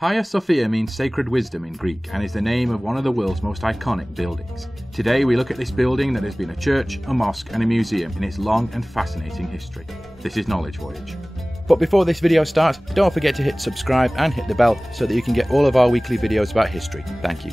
Hagia Sophia means sacred wisdom in Greek and is the name of one of the world's most iconic buildings. Today we look at this building that has been a church, a mosque, and a museum in its long and fascinating history. This is Knowledge Voyage. But before this video starts, don't forget to hit subscribe and hit the bell so that you can get all of our weekly videos about history. Thank you.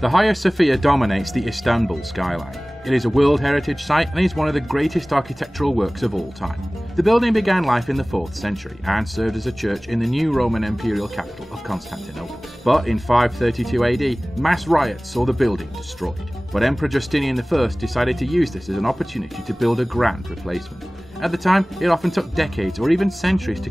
The Hagia Sophia dominates the Istanbul skyline. It is a World Heritage Site and is one of the greatest architectural works of all time. The building began life in the 4th century and served as a church in the new Roman imperial capital of Constantinople. But in 532 AD, mass riots saw the building destroyed. But Emperor Justinian I decided to use this as an opportunity to build a grand replacement. At the time, it often took decades or even centuries to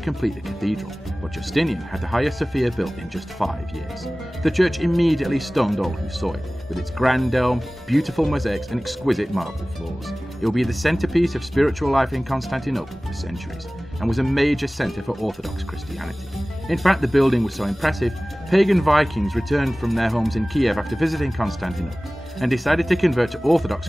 complete the cathedral, but Justinian had the Hagia Sophia built in just five years. The church immediately stunned all who saw it, with its grand dome, beautiful mosaics, and exquisite marble floors. It will be the centerpiece of spiritual life in Constantinople for centuries, and was a major center for Orthodox Christianity. In fact, the building was so impressive, pagan Vikings returned from their homes in Kiev after visiting Constantinople and decided to convert to Orthodox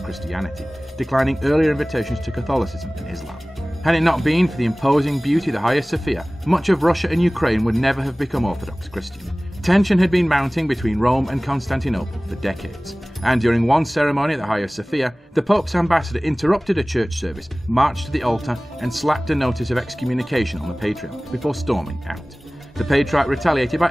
Christianity, declining earlier invitations to Catholicism and Islam. Had it not been for the imposing beauty of the Hagia Sophia, much of Russia and Ukraine would never have become Orthodox Christian. Tension had been mounting between Rome and Constantinople for decades, and during one ceremony at the Hagia Sophia, the Pope's ambassador interrupted a church service, marched to the altar, and slapped a notice of excommunication on the patriarch before storming out. The patriarch retaliated by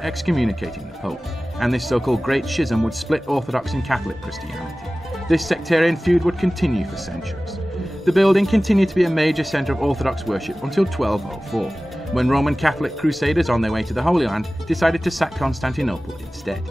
excommunicating the Pope, and this so called Great Schism would split Orthodox and Catholic Christianity. This sectarian feud would continue for centuries. The building continued to be a major centre of Orthodox worship until 1204, when Roman Catholic crusaders on their way to the Holy Land decided to sack Constantinople instead.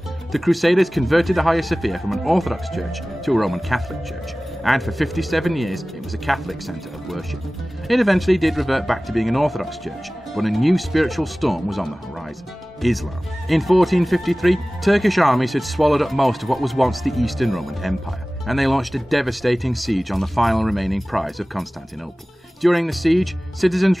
The Crusaders converted the Hagia Sophia from an Orthodox church to a Roman Catholic church, and for 57 years it was a Catholic centre of worship. It eventually did revert back to being an Orthodox church, but a new spiritual storm was on the horizon Islam. In 1453, Turkish armies had swallowed up most of what was once the Eastern Roman Empire, and they launched a devastating siege on the final remaining prize of Constantinople. During the siege, citizens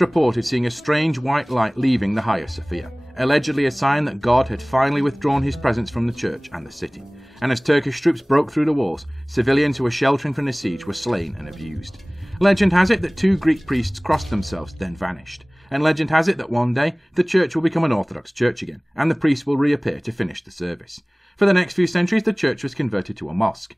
reported seeing a strange white light leaving the Hagia Sophia, allegedly a sign that God had finally withdrawn his presence from the church and the city. And as Turkish troops broke through the walls, civilians who were sheltering from the siege were slain and abused. Legend has it that two Greek priests crossed themselves, then vanished. And legend has it that one day the church will become an Orthodox church again, and the priest will reappear to finish the service. For the next few centuries, the church was converted to a mosque.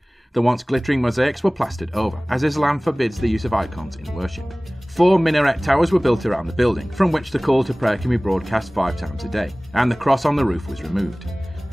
The once glittering mosaics were plastered over, as Islam forbids the use of icons in worship. Four minaret towers were built around the building, from which the call to prayer can be broadcast five times a day, and the cross on the roof was removed.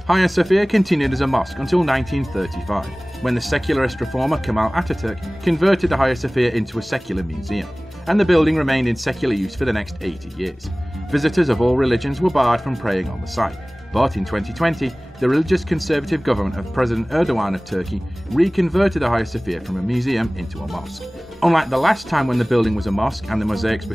Hagia Sophia continued as a mosque until 1935, when the secularist reformer Kemal Ataturk converted the Hagia Sophia into a secular museum, and the building remained in secular use for the next 80 years. Visitors of all religions were barred from praying on the site, but in 2020, the religious conservative government of President Erdogan of Turkey reconverted the Hagia Sophia from a museum into a mosque. Unlike the last time when the building was a mosque and the mosaics were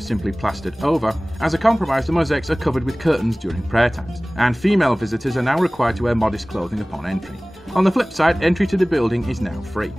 simply plastered over, as a compromise, the mosaics are covered with curtains during prayer times, and female visitors are now required to wear modest clothing upon entry. On the flip side, entry to the building is now free.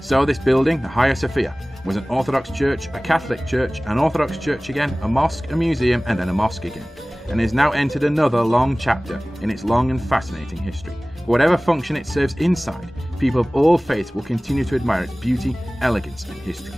So, this building, the Hagia Sophia, was an Orthodox church, a Catholic church, an Orthodox church again, a mosque, a museum, and then a mosque again and has now entered another long chapter in its long and fascinating history. whatever function it serves inside, people of all faiths will continue to admire its beauty, elegance, and history.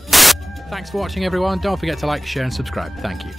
Thanks for watching, everyone. Don't forget to like, share, and subscribe. Thank you.